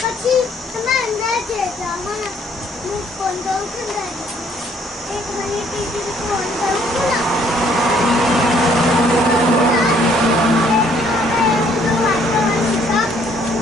પછી તમે અંદર જજો મને હું ફોન કરું છું એક મિનિટ બીજી ફોન કરું છું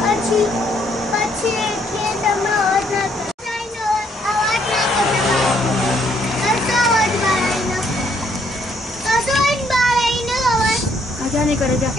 પછી કરો. જા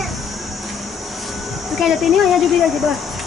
તું ક્યાં જતી નહીં અહીંયા જુદી રહેજે, બસ.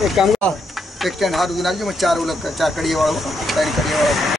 એક કામ કર એક કેન હારું દૂધ નાખજો ચાર ઓલા ચાર કડીએ વાળો ત્રણ કડીએ વાળો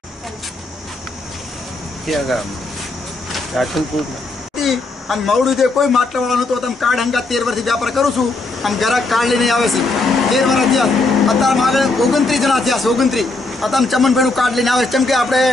અને મવડું તે કોઈ માટલા વાળો નતો તમે કાર્ડ હંગા તેર વર્ષથી વ્યાપાર કરું છું અને ગ્રાહક કાર્ડ લઈને આવે છે તેર વર્ષ થયા અત્યારે મારે ઓગણત્રીસ જણા થયા છે ઓગણત્રીસ અત્યારે ચમનભાઈનું કાર્ડ લઈને આવે છે કેમ કે આપણે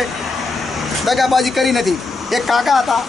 દગાબાજી કરી નથી એક કાકા હતા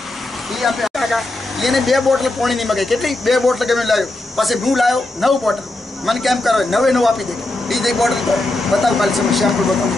એ આપણે કાકા એને બે બોટલ પાણી નહીં મગાઈ કેટલી બે બોટલ ગમે લાવ્યો પછી હું લાવ્યો નવ બોટલ મને કેમ કરો નવે નવ આપી દે બીજી બોટલ બતાવ ખાલી સમય શેમ્પલ બતાવ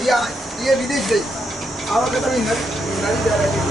એ આ એ વિદેશ ગઈ આ વખત અમે નવી નવી વેરાયટી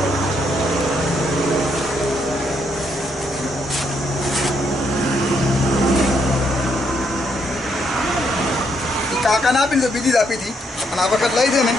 ઈ કાકાને આપીને તો બીજી જ આપી હતી અને આ વખત લઈ છે ને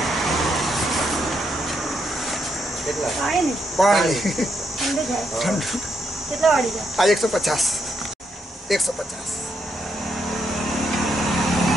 પાણી નહીં પાણી ઠંડુ જાય કેટલા વાળી જાય આ એકસો પચાસ એકસો પચાસ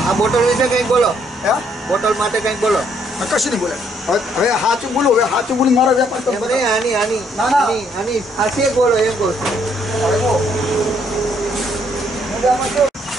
આ બોટલ વિશે કંઈક બોલો હે બોટલ માટે કંઈક બોલો આ કશું નહીં બોલે હવે હવે સાચું બોલું હવે સાચું બોલું મારો વેપાર તો એમ નહીં આની આની ના, ના. આની આની ખાસિયત બોલો એમ કહું છું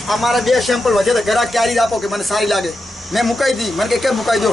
આ મારા બે સેમ્પલ વધે તો ઘરા ક્યારે આપો કે મને સારી લાગે મેં મુકાઈ દી મને કે કેમ મુકાઈ દો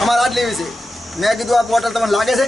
અમારે આજ લેવી છે મેં કીધું આ બોટલ તમને લાગે છે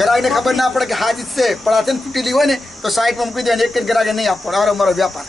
ગ્રાહકને ખબર ના પડે કે હાજી જ છે. પણ ને તૂટેલી હોય ને તો સાઈડમાં મૂકી દે અને એક જ ગ્રાહકે નહીં આપવાનો. આવો અમારો વ્યાપાર.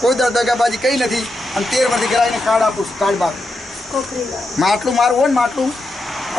કોઈ દર દગાબાજી કઈ નથી. અને તેર વર્ષથી ગ્રાહકને કાર્ડ આપું છું કાર્ડ બાપ માટલું મારું હોય ને માટલું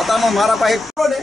અત્યારમાં મારા પાસે ખરો ને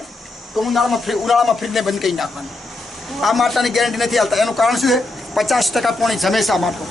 તો ઉનાળામાં ફ્રી ઉનાળામાં ફ્રીજને બંધ કરી નાખવાનું. આ માટલાની ગેરંટી નથી આવતા એનું કારણ શું છે? પચાસ ટકા પોણી જમે છે આ માટલું.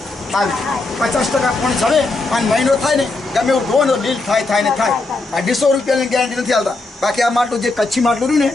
પચાસ ટકા પોણી જમે અને મહિનો થાય ને ગમે એવું ધોવો ને લીલ થાય થાય ને થાય. અઢીસો રૂપિયાની ગેરંટી નથી આવતા બાકી આ માટલું જે કચ્છી માટલું રહ્યું ને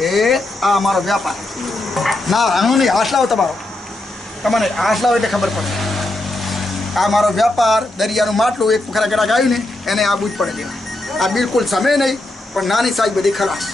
એ આ અમારો વ્યાપાર ના આનું નહીં હાથ લાવો તમારો તમને હાથ લાવો એટલે ખબર પડે આ મારો વ્યાપાર દરિયાનું માટલું એક ખરા ગ્રાહક આવ્યું ને એને આબુ જ પડે લેવા આ બિલકુલ સમય નહીં પણ નાની સાઈઝ બધી ખલાસ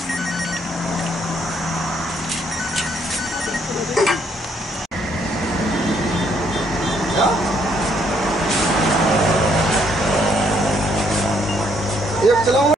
એક ચલાવો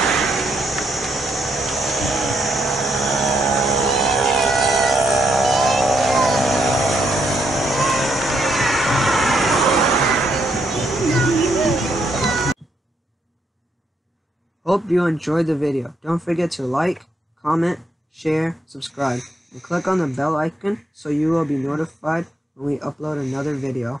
Hope you enjoyed the video. Don't forget to like, comment, share, subscribe, and click on the bell icon so you will be notified when we upload another video.